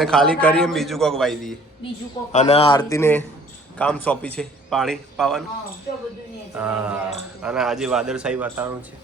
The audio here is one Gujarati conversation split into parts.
એને ખાલી કરી એમ બીજું કોક વાઈ દઈએ. અને આરતીને કામ સોંપી છે પાણી પાવાનું. હા, અને આજે વાદળશાહી વાતાવરણ છે.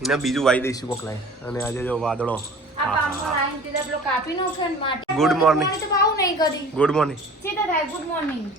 એને બીજું વાઈ દઈશું કોક લાઈ અને આજે જો વાદળો. ગુડ કરી. ગુડ મોર્નિંગ ગુડ મોર્નિંગ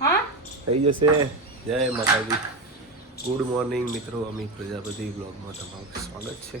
હા? થઈ જશે. જય માતાજી. ગુડ મોર્નિંગ મિત્રો અમિત પ્રજાપતિ બ્લોગમાં તમારું સ્વાગત છે.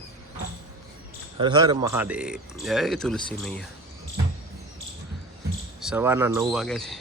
હર હર મહાદેવ. જય તુલસી મૈયા. સવારના નવ વાગ્યા છે.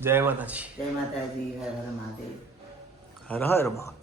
જય માતાજી. જય માતાજી હર હર મહાદેવ. હર હર મહા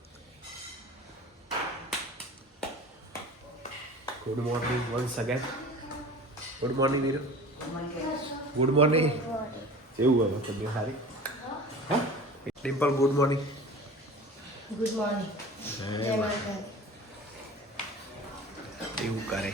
good morning once again good morning Nirav good morning કેવું હવે તબિયત સારી Dimple good morning good morning એવું કરે.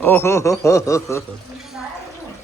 ઓહો.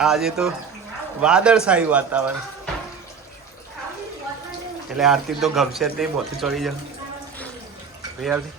આજે તો વાદળછાયું વાતાવરણ. એટલે આરતી તો ગમશે જ નહીં મોથી ચડી જાવ. નહીં આરતી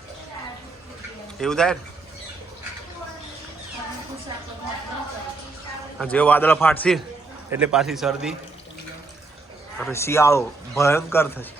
એવું થાય ને? જે વાદળ ફાટશે એટલે પાછી શરદી અને શિયાળો ભયંકર થશે.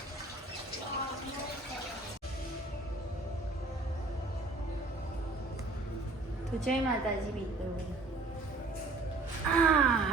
જય માતાજી મિત્રો.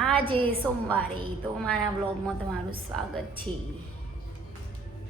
આજે સોમવારે, તો મારા બ્લોગમાં તમારું સ્વાગત છે.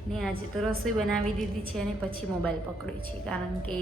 ને આજે તો રસોઈ બનાવી દીધી છે અને પછી મોબાઈલ પકડ્યો છે, કારણ કે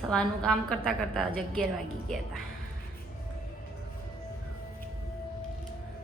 સવારનું કામ કરતાં કરતાં જ અગિયાર વાગી ગયા હતા.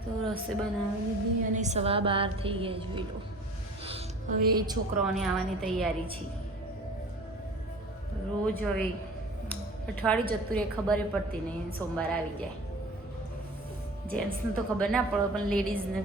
તો રસોઈ બનાવી દીધી અને સવા બાર થઈ ગયા જોઈ લો હવે છોકરાઓને આવવાની તૈયારી છે. રોજ હવે અઠવાડિયું જતું રહે ખબર પડતી નહીં સોમવાર આવી જાય. જેન્ટ્સને તો ખબર ના પડે પણ લેડીઝને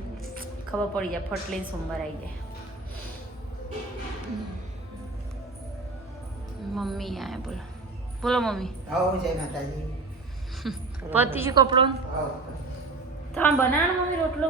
ખબર પડી જાય ફટ લઈને સોમવાર આવી જાય. મમ્મી આયા બોલો. બોલો મમ્મી. પતિ છે કપડો? તમે બનાવો મમ્મી રોટલો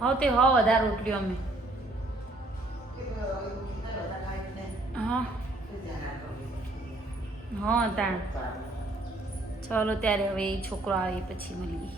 હા તે હા વધારે રોટલી અમે હા હા તાણ ચલો ત્યારે હવે છોકરો આવે પછી મળીએ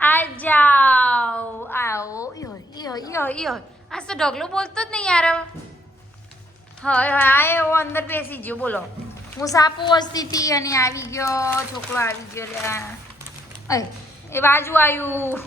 આ જાઓ આવો યો યો યો યો આ તો ઢગલો બોલતો જ નહીં યાર હા હા આ એવો અંદર બેસી ગયો બોલો હું સાપુ વસતી હતી અને આવી ગયો, છોકરો આવી ગયો લે અય, એ બાજુ આવ્યું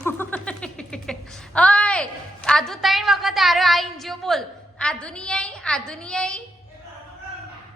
ઓય આધુ ત્રણ વખત આરે આવીને જો બોલ. આધુ નહીં આવી આધુ નહીં આવી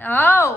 હવ.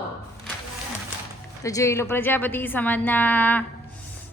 તો જોઈ લો, પ્રજાપતિ સમાજના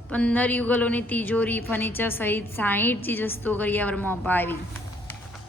પંદર યુગલોની તિજોરી, ફર્નિચર સહિત સાહીઠ ચીજ વસ્તુઓ કરિયાવરમાં અપાવી.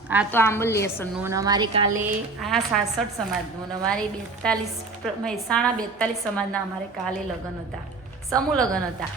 આ તો આંબલ લેસનનું અને અમારે કાલે આ સાસઠ સમાજનું અને અમારે બેતાલીસ મહેસાણા બેતાલીસ સમાજના અમારે કાલે લગ્ન હતા, સમૂહ લગ્ન હતા.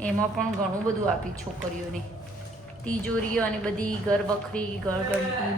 એમાં પણ ઘણું બધું આપ્યું છોકરીઓને. તિજોરીઓ અને બધી ઘર બખરી, ઘર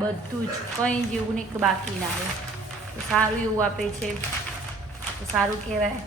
બધું જ, કંઈ જેવું નહીં બાકી ના આવે તો સારું એવું આપે છે. તો સારું કહેવાય.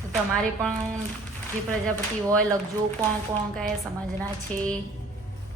તો તમારે પણ જે પ્રજાપતિ હોય, લખજો કોણ કોણ કયા સમાજના છે.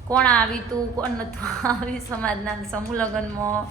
કોણ આવી તું, કોણ નતું આવી સમાજના સમૂહ લગ્નમાં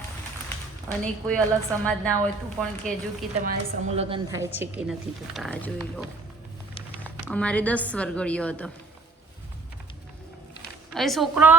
અને કોઈ અલગ સમાજના હોય, તું પણ કહેજો કે તમારે સમૂહ લગ્ન થાય છે કે નથી થતા આ જોઈ લો. અમારે દસ વર્ગળીઓ હતો. એ છોકરો!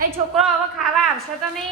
એ છોકરો, હવે ખાવા આવશો તમે?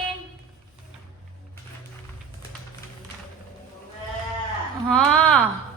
હા.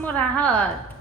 રાહત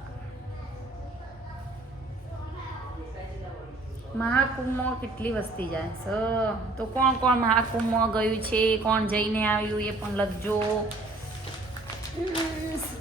મહાકુંભમાં કેટલી વસ્તી જાય? સ, તો કોણ કોણ મહાકુંભમાં ગયું છે? કોણ જઈને આવ્યું? એ પણ લખજો.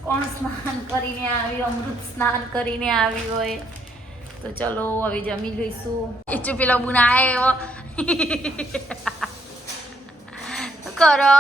કોણ સ્નાન કરીને આવ્યું? અમૃત સ્નાન કરીને આવ્યું હોય. તો ચલો, હવે જમી લઈશું. એ જો પેલા બુના આવ્યો. શું કરો.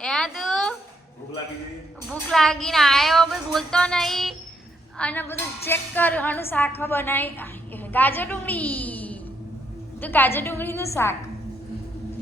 એ તું? ભૂખ લાગીને આવ્યો ભાઈ બોલતો નહીં. અને બધું ચેક કર આનું શાક બનાવી. ગાજર ડુંગળી. તો ગાજર ડુંગળીનું શાક.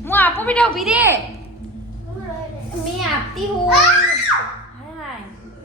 હું આપું બેટા ઊભી રે. મેં આપતી હું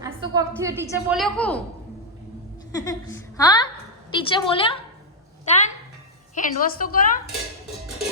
આ તો કોક થયું ટીચર બોલ્યો કુ હા? ટીચર બોલ્યો? તાન હેન્ડવોશ તો કરો.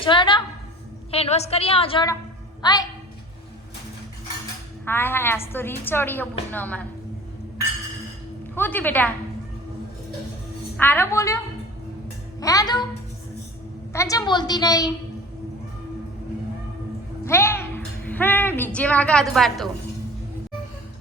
જોડો. હેન્ડવોશ કરી આવો, જોડો. આય હાય હાય આજ તો રીચ ચડી હ બુન અમાર. હું થી બેટા? આરો બોલ્યો? હે તું? તને ચમ બોલતી નહીં હે હે બીજે વાગા હતું બાર તો.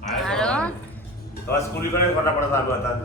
હાલો. તો સ્કૂલ કરે ફટાફટ ચાલુ હતા.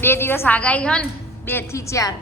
બે દિવસ આગાઈ હન બેથી ચાર.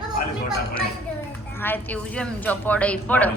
હા તેવું જ એમ જો પડે પડે.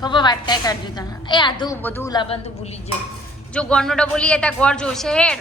સો કાઢો હેડો ખબર વાત કાંઈ કાઢજો તને એ આધું બધું લાવવાનું તો ભૂલી જાય જો ગોળનો બોલી ત્યાં ગોળ જોશે હેર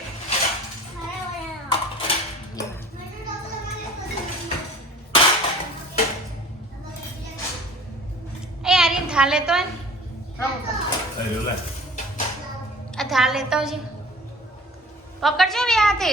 એ આર્યન થાળ લેતો ને? આ થાળ લેતો છે પકડજો બે હાથે.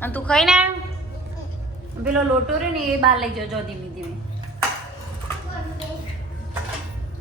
લેતો તું ખાઈ ને આવ્યો પેલો લોટો રહ્યો ને એ બહાર લઈ જજો ધીમે ધીમે.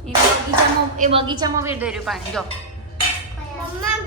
એ બગીચામાં એ બગીચામાં વેર દઈ રહ્યું પાણી, જો.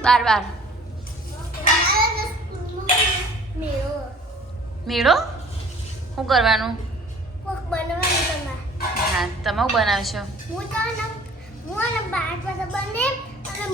બાર બાર. મેળો? શું કરવાનું? હા, તમે શું બનાવશો?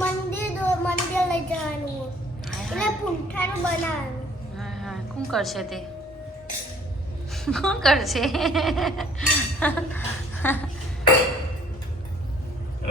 મંદિર દો- મંદિર લઈ જવાનું એટલે પૂંઠાનું બનાવવાનું હા હા. કોણ કરશે તે? કોણ કરશે?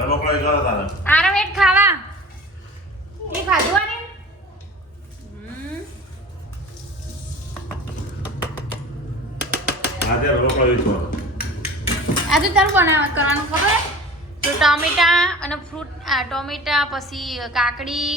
રમકડો એક હતા તારે. આરા વેટ ખાવા. એ ખાધું આને? આજે રમકડો એક આજે તારું બનાવ કરવાનું ખબર? તો ટોમેટા અને ફ્રૂટ ટોમેટા પછી કાકડી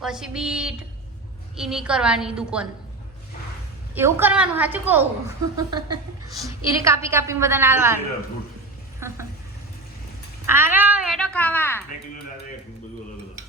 પછી બીટ એની કરવાની દુકાન. એવું કરવાનું સાચું કહું? એને કાપી કાપીને બધા નાલવાનું કિલો ફ્રૂટ. આરો ખાવા. બે કિલો લાવે, એક બધું અલગ અલગ.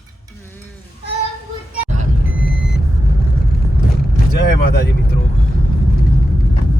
જય માતાજી મિત્રો.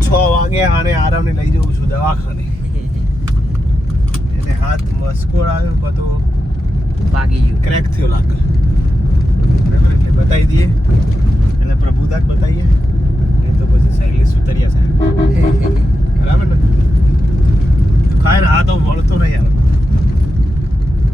છ વાગે આને આરામને લઈ જઉં છું દવાખાને. એને હાથ મસ્કોર આવ્યો બધો. ભાગી ગયો. ક્રેક થયો લાગે બરાબર એટલે બતાવી દઈએ. એટલે પ્રભુદાસ બતાવીએ એ તો પછી શૈલેષ સુતરિયા સાહેબ બરાબર ને ખાય ને આ તો વળતો નહીં યાર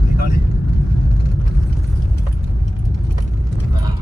દેખાડે હા.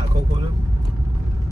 આખો ખોલો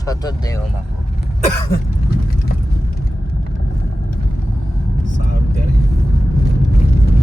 થતો જ દેવામાં સારું ત્યારે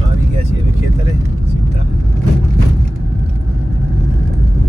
આવી ગયા છીએ હવે ખેતરે સીધા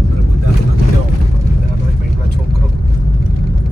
પ્રભુદાસનો થયો. પ્રભુદાસનો એક ભાઈનો છોકરો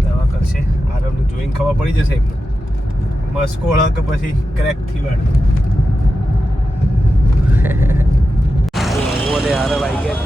દવા કરશે આરામનું જોઈને ખબર પડી જશે. એમને મસ્કોળા કે પછી ક્રેકથી વાળ. અને આરવ આવી ગયા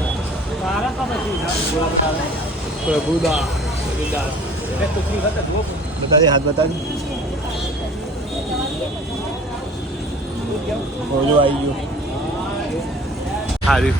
બતા દે હાથ બતાવી ઓલું આવી ગયો. સારું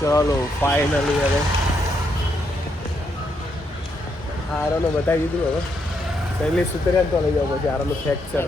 ચલો ફાઇનલી હવે. હારોનો બતાવી દીધું હવે. શૈલેષ સુતર્યા તો લઈ જાવ પછી આરામનું ફ્રેક્ચર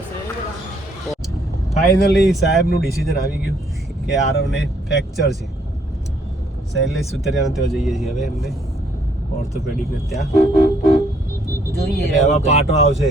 ફાઇનલી સાહેબનું ડિસિઝન આવી ગયું કે આરવને ફ્રેક્ચર છે. શૈલેષ સુતરિયાને ત્યાં જઈએ છીએ હવે એમને. ઓર્થોપેડિકને ત્યાં. જોઈએ. એવા પાટો આવશે.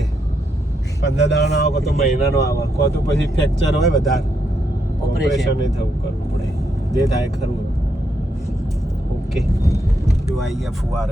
પંદર દાડાનો આવે તો મહિનાનો આવે. કો તો પછી ફ્રેક્ચર હોય વધારે. ઓપરેશન નહીં થવું કરવું પડે. જે થાય ખરું ઓકે જો આવી ગયા ફુવાર.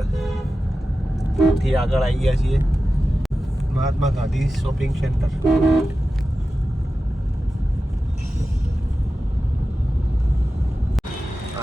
થી આગળ આવી ગયા છીએ. Mahatma Gandhi shopping centre.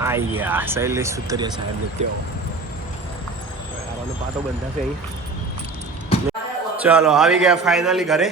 આયા શૈલેષ સુતરિયા સાહેબ ને આવવાનો પાટો બંધાશે અહીં. ચાલો આવી ગયા ફાઇનલી ઘરે.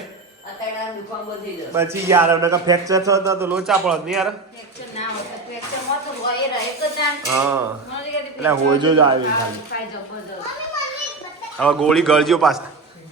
બચી ગયા યાર તો ફ્રેક્ચર થયો તો લોચા પડત નહીં યાર ફ્રેક્ચર ના હોય ફ્રેક્ચર હોત તો હોય રહે તો તાન હા. એટલે હોજો જ આવી ખાલી. હવે ગોળી ગળજો પાસ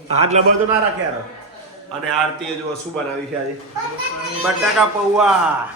હાથ લબર તો ના રાખે યાર. અને આરતી જો શું બનાવી છે આજે. બટાકા પૌવા.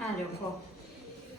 આ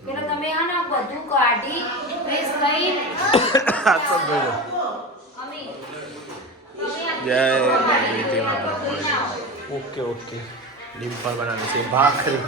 પેલો તમે હા ને બધું કાઢી પ્રેસ કરી. આ તો જોજો જય માતાજી, માતા ઓકે ઓકે. ડિમ્પલ બનાવે છે ભાખરી.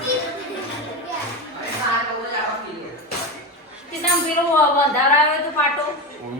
તમ પેલો વધારે આવ્યો તો પાટો.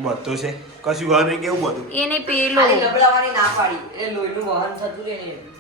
બધું છે. કશું હોય નહીં કેવું બધું? એને પેલો. ખાલી લબડાવાની ના પાડી. એ લોહીનું વહન થતું રહે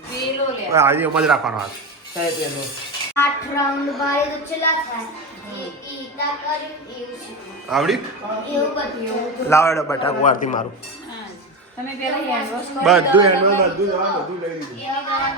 પેલો લે. આજે એમ જ રાખવાનો હાથ. કઈ પેલો. આઠ રાઉન્ડ બારે તો ચલા થાય. ઈતા એવું આવડી? એવું બધું. લાવડે વારતી મારું. તમે પેલા બધું હેન્ડવોશ બધું જવા બધું લઈ લીધું.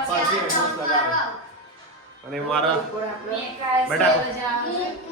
પાછી મસાલા લગાવો. અને મારા બટાકો.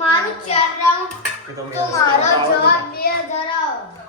મારું ચાર રાઉન્ડ તો મારો જવાબ બે હજાર આવો.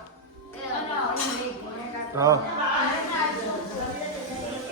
હા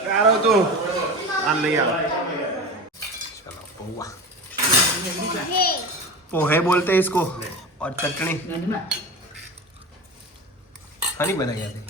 કારો તું આ લઈ આવ ચલો પૌવા पोहे बोलते हैं इसको और चटनी हनी बनाई आती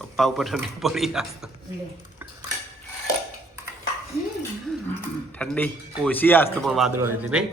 पप्पा ऊपर ठंडी पड़ी आज ठंडी ઓછી આજ તો પણ વાદળો હતી નહીં?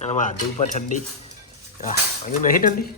અને વાદળ ઉપર ઠંડી. હજુ નહીં ઠંડી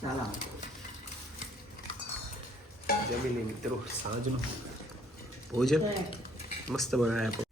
ચાલો જમી લે મિત્રો સાંજનું ભોજન મસ્ત બનાવ્યા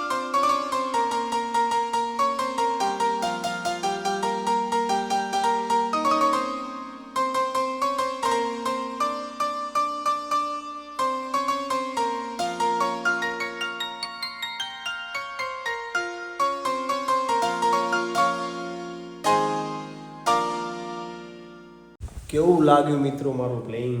કેવું લાગ્યું મિત્રો મારું પ્લેઇંગ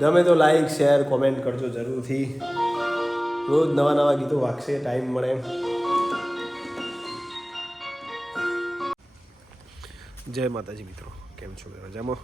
ગમે તો લાઈક શેર કોમેન્ટ કરજો જરૂરથી. રોજ નવા નવા ગીતો વાગશે ટાઈમ મળે. જય માતાજી મિત્રો કેમ છો મજામાં?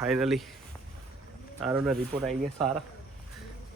ફાઇનલી આરોના રિપોર્ટ આવી ગયા સારા.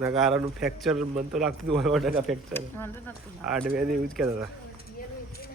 ના આરોનું ફ્રેક્ચર મને તો લાગતું હતું હોય. ફ્રેક્ચર બે એવું જ કહેતા હતા.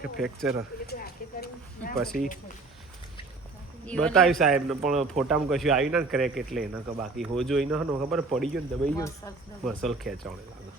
કે ફ્રેક્ચર પછી બતાવ્યું સાહેબ ને પણ ફોટામાં કશું આવ્યું ના ક્રેક એટલે એના કે બાકી હો જોઈ ન ખબર પડી ગયો ને દબાઈ ગયો મસલ ખેંચાવણે લાગે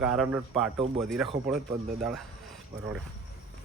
કારણ પાટો બધી રાખવો પડે પંદર દાડા બરોડે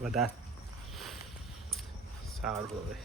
વધારે સારું હવે.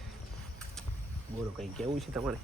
બોલો કંઈ કેવું છે તમારે?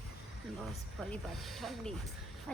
બસ ફરી પાછી ઠંડી.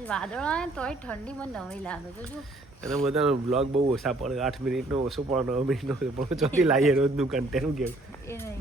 વાદળ આવે તોય ઠંડીમાં નવી લાગે જો. અને બધાનો બ્લોગ બહુ ઓછા પડે. આઠ મિનિટનો ઓછો પડે નવ મિનિટનો ઓછો પડે ચોથી લાવીએ રોજનું કન્ટેન્ટ કેવું?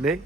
નહીં.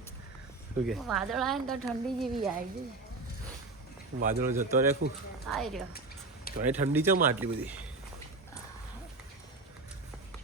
શું કે? વાદળ આવે ને તો ઠંડી જેવી આવી જાય વાદળો જતો રાખું આવી રહ્યો. તો એ ઠંડી ચમ આટલી બધી?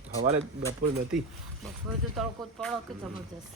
સવારે બપોર નથી? બપોરે તો તડકો પડો કે જબરજસ્ત?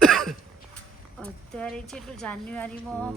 અત્યારે છે એટલું જાન્યુઆરીમાં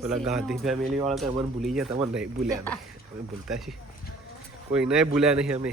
પેલા ગાંધી ફેમિલી વાળા તો અમને ભૂલી ગયા તમને નહીં ભૂલ્યા અમે. ભૂલતા છીએ. કોઈ નહીં ભૂલ્યા નહીં અમે.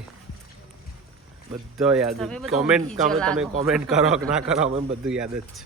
બધો યાદ કોમેન્ટ તમે તમે કોમેન્ટ કરો કે ના કરો અમે બધું યાદ જ છે.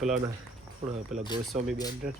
પેલો ના? પેલો ગોસ્વામી બી છે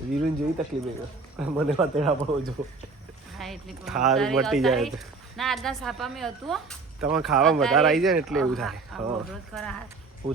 વીરુને જેવી તકલીફ મને વાતેડા પણ જો હા મટી જાય ના આજના સાપામાં હતું. તમે ખાવા વધારે આવી જાય ને એટલે એવું થાય.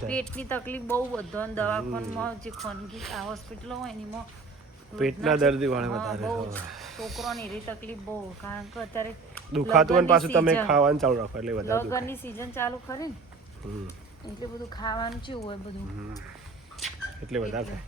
પેટની તકલીફ બહુ બધો અને દવાખાનામાં જે ખાનગી આ હોસ્પિટલો હોય એનીમાં પેટના દર્દી વાળા વધારે. છોકરોની એવી તકલીફ બહુ કારણ કે અત્યારે દુખાતું હોય પાછું તમે ખાવાનું ચાલુ રાખો એટલે વધારે. લગનની સીઝન ચાલુ ખરી ને? એટલે બધું ખાવાનું કેવું હોય બધું? એટલે વધારે થાય.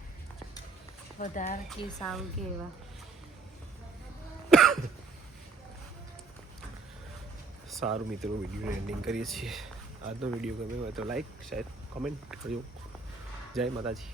વધારે કે સારું કે એવા. સારું મિત્રો વીડિયો એન્ડિંગ કરીએ છીએ. આજનો વીડિયો ગમ્યો હોય તો લાઈક શેર કોમેન્ટ કરજો. જય માતાજી.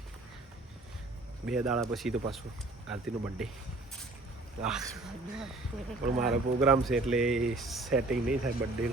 બે દાડા પછી તો પાછું આરતીનો બર્થડે પણ મારો પ્રોગ્રામ છે એટલે સેટિંગ નહીં થાય બર્થડે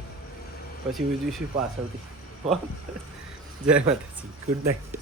પછી ઉજવીશું પાછળથી. હો? જય Mataji. Good night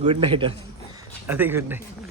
good night અરે ગુડ નાઇટ